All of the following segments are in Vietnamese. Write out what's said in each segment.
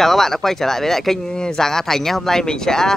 chào các bạn đã quay trở lại với lại kênh Giàng A Thành nhé. Hôm nay mình sẽ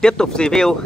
tiếp tục review.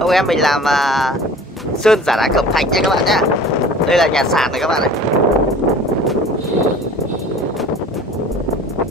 Ông em mình làm uh, sơn giả đá cẩm thạch nha các bạn nhé. Đây là nhà sàn này các bạn này.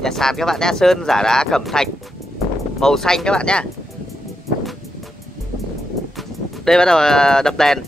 Nhà sàn các bạn nhé Sơn giả đá cẩm thạch Màu xanh các bạn nhé. Đây bắt đầu đập đèn.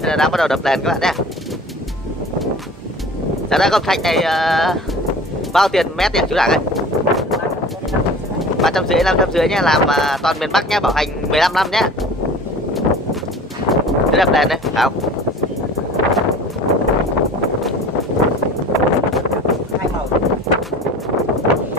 Đây là đang bắt đầu đập đèn các bạn nhé. Giá đá cẩm thạch này uh, bao tiền mét nhỉ chú Đảng ơi? ba trăm rưỡi năm trăm rưỡi nhá làm uh, toàn miền Bắc nhá bảo hành 15 năm nhá Thế đập đèn đấy phải không?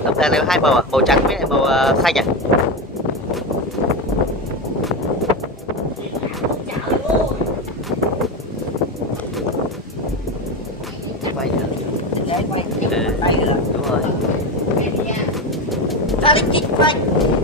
Đập đèn này hai màu à? Màu trắng với màu uh, xanh à?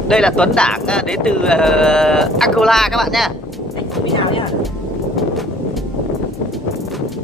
Đây là Tuấn Đảng à, đến từ uh, Angola các bạn nhé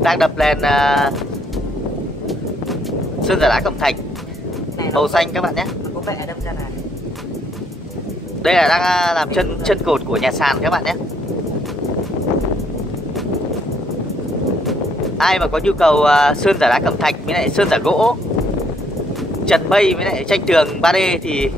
Đang đập lên uh, à, Sơn giả đá cẩm thạch Màu xanh các bạn nhé. Đây là đang uh, làm chân chân cột của nhà sàn các bạn nhé. Ai mà có nhu cầu uh, sơn giả đá cẩm thạch với lại sơn giả gỗ Trần mây với lại tranh tường 3D thì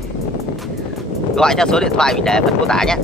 gọi theo số điện thoại mình để phần mô tả nhé.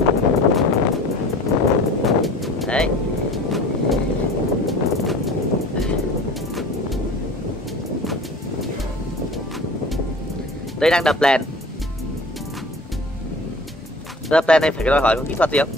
Đấy. Đây đang đập đèn. Đập đèn này phải đòi hỏi có kỹ thuật gì không?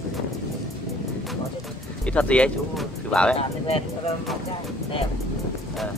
Kỹ thuật gì ấy chú? Thử bảo đấy. À.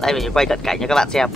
đây mình quay cận cảnh cho các bạn xem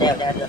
đều ra được.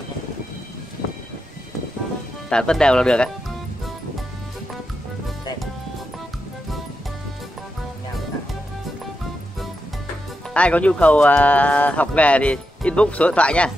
Tán vẫn đều là được á. Ai có nhu cầu uh, học nghề thì inbox số điện thoại nha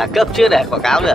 Là cấp chưa để quảng cáo được.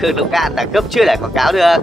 Khương lục cạn là cấp chưa để quảng cáo được.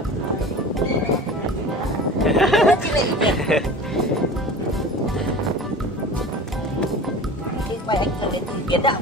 Quay anh thường đến từ biến đạo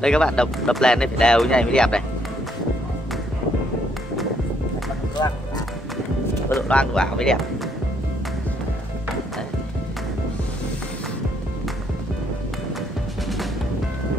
Đây các bạn, đập đập lèn này phải đều như này mới đẹp này. Có độ loang của ảo mới đẹp.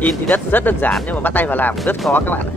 In thì rất rất đơn giản nhưng mà bắt tay vào làm, rất khó các bạn ạ.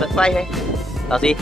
Vẫn quay đấy là gì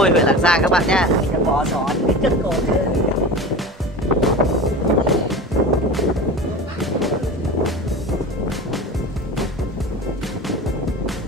Thôi huyện Lạng Giang các bạn nó bỏ gió cái chất cồn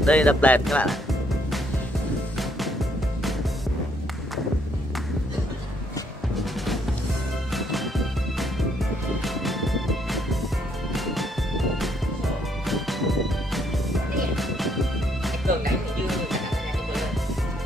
Đây đập lèn các bạn ạ.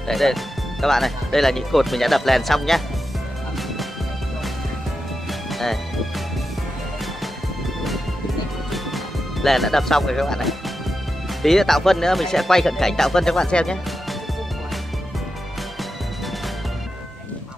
Đây đây các bạn này Đây là những cột mình đã đập lèn xong nhá. Đây. Lèn đã đập xong rồi các bạn này. Tí tạo phân nữa mình sẽ quay cận cảnh tạo phân cho các bạn xem nhé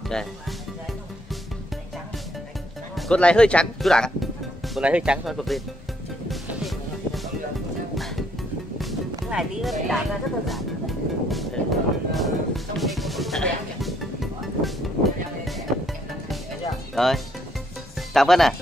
Đây. Cột này hơi trắng chú đẳng ạ. Cột này hơi trắng thôi cột lên này tí đạp ra rất đơn giản Rồi Tạo Vân à?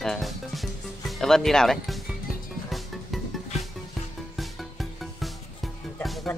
à. Tạo Vân như nào đấy? chạm cái vân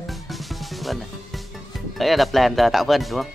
Vân này Đấy là đập lèn giờ tạo Vân đúng không?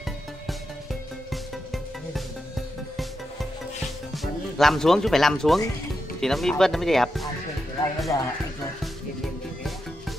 Lằm xuống chứ phải lằm xuống Thì nó mới Vân nó mới đẹp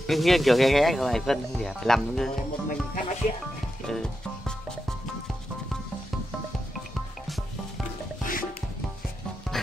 nghiêng kiểu ghé ghé không phải Vân không đẹp Phải khách nói chuyện ừ.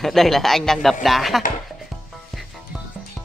Đây là anh đang đập đá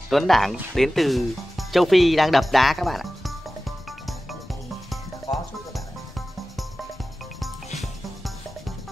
Tuấn Đảng đến từ châu Phi đang đập đá các bạn ạ.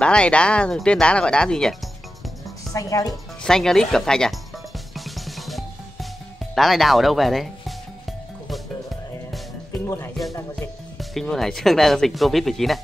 Đá này đá tên đá là gọi đá gì nhỉ? xanh gali Xanh Galip Cẩm Thạch à? Đá này đào ở đâu về đấy? khu vực ờ, kinh môn hải dương đang có dịch Kinh môn Hải Dương đang có dịch Covid-19 này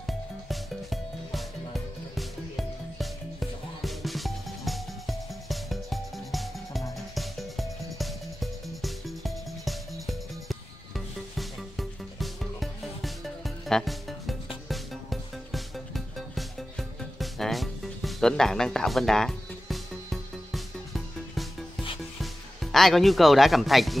Ai có nhu cầu đá cẩm thạch ừ,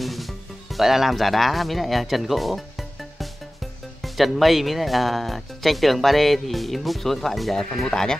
Gọi là làm giả đá với lại à, trần gỗ Trần mây với lại uh, tranh tường 3D thì inbox số điện thoại mình để phần mô tả nhé.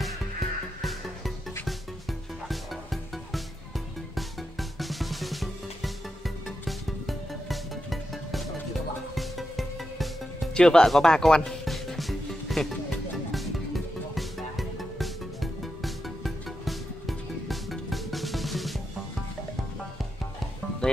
Chưa vợ có ba con.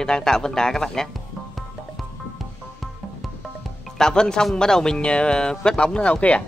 Đây đang tạo vân đá các bạn nhé Tạo vân xong bắt đầu mình ờ, quét bóng nó là ok à?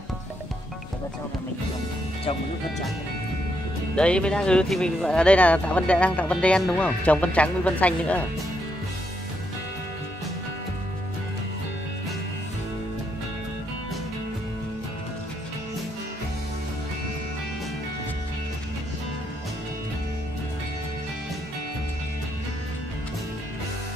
Đây mới đang ừ thì mình gọi là đây là tạo vân đen, đang tạo vân đen đúng không? Trồng vân trắng với vân xanh nữa.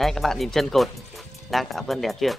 Đấy, các bạn nhìn chân cột. Đang tạo vân đẹp chưa?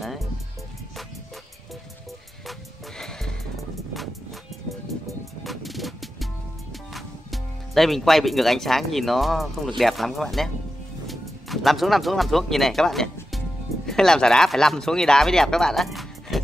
Đấy. Đây, mình quay bị ngược ánh sáng nhìn nó không được đẹp lắm các bạn nhé. Làm xuống làm xuống làm xuống. Nhìn này, các bạn nhé làm giả đá, phải làm xuống như đá mới đẹp các bạn á.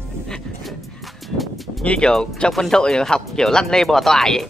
Như kiểu trong quân đội học kiểu lăn lê bò toại ấy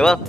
đúng không?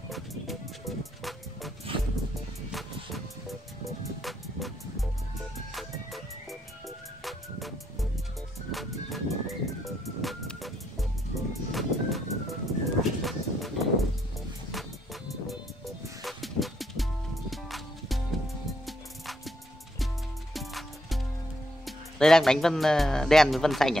Đây đang đánh vân ờ, đen với vân xanh nhỉ?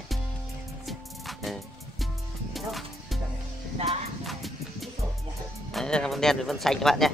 Đen với vân xanh các bạn nhé.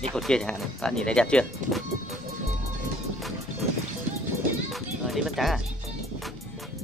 Đi cột kia chẳng hạn, các bạn nhìn thấy đẹp chưa? Rồi, đi vân trắng à?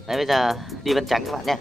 Đấy, bây giờ đi vân trắng các bạn nhé.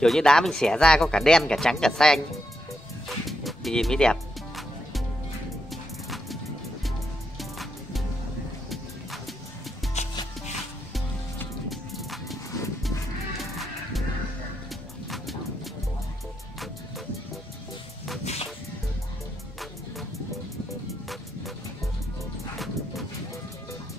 Kiểu như đá mình xẻ ra có cả đen, cả trắng, cả xanh thì nhìn mới đẹp.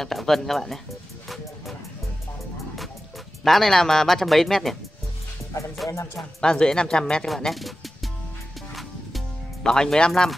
Đang tạo vân các bạn nhé đá này làm à, ba trăm mấy mét nhỉ? ba trăm rưỡi năm trăm. ba rưỡi 500 mét các bạn nhé. Bảo hành 15 năm.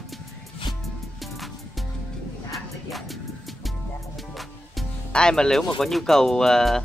Ai mà nếu mà có nhu cầu ờ,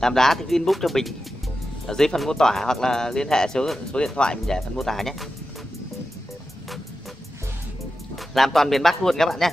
làm đá thì cứ inbox cho mình ở dưới phần mô tả hoặc là liên hệ số số điện thoại mình để phần mô tả nhé. Làm toàn miền Bắc luôn các bạn nhé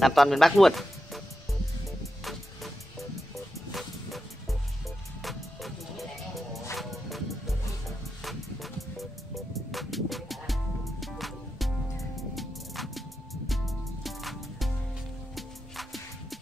làm toàn miền Bắc luôn.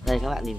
Đây, các bạn nhìn.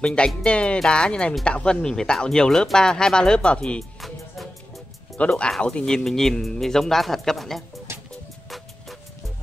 Mình đánh đá như này, mình tạo vân mình phải tạo nhiều lớp, ba, hai, ba lớp vào thì có độ ảo thì nhìn, mình nhìn mới giống đá thật các bạn nhé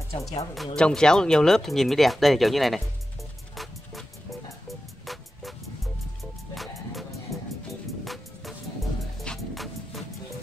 trồng chéo được nhiều trồng chéo được nhiều lớp thì nhìn mới đẹp. Đây kiểu như này này.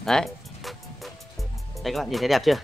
Đấy. Đây, các bạn nhìn thấy đẹp chưa?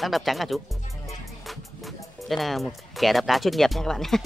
Đang đập trắng à chú? Đây là một kẻ đập đá chuyên nghiệp nha các bạn nhé.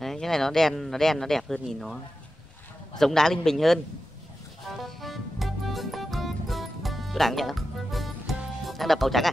Đấy, cái này nó đen nó đen, nó đẹp hơn nhìn nó. Giống đá linh bình hơn chú đảng nhận không đang đập màu trắng à.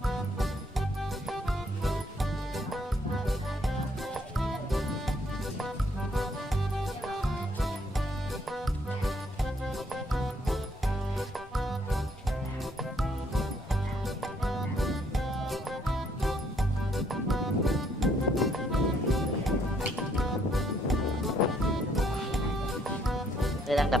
Đang đập.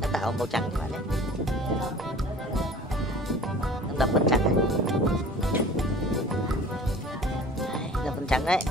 Đang tạo màu trắng các bạn đấy. Đang đập phần trắng này Đấy, đập phần trắng đấy.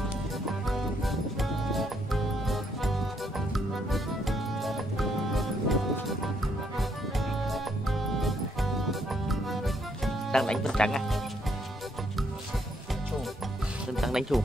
Đang đánh phần trắng à? Chùm phần trắng đánh chùm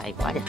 hay quá nhỉ.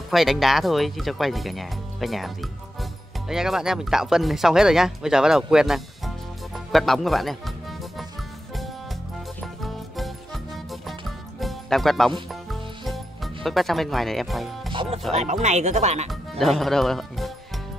Chả quay đánh đá thôi chứ chả quay gì cả nhà quay nhà làm gì. Đây nha các bạn nhé mình tạo phân xong hết rồi nhá. Bây giờ bắt đầu quên này. Quét bóng các bạn nhé đang quét bóng. Quét quét sang bên ngoài này em quay bóng là bóng này cơ các bạn ạ. Đâu đâu đâu.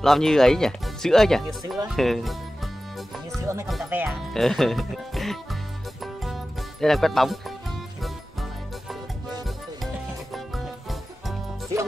Làm như ấy nhỉ? Sữa nhỉ? Như sữa. Như sữa mới không cà phê à? Đây là quét bóng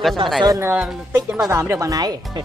Quét bên toàn này sơn ờ, tích đến bao giờ mới được bằng này? Đấy,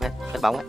quét, quét bóng ấy.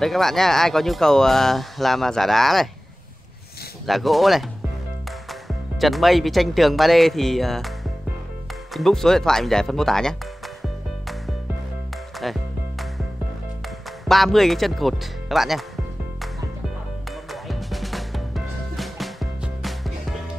đây các bạn nhé ai có nhu cầu ờ, làm ờ, giả đá này giả gỗ này trần mây với tranh tường 3D thì ờ, inbox số điện thoại mình để phần mô tả nhé đây. 30 cái chân cột các bạn nhé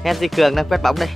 Henry Cường đang quét bóng đây.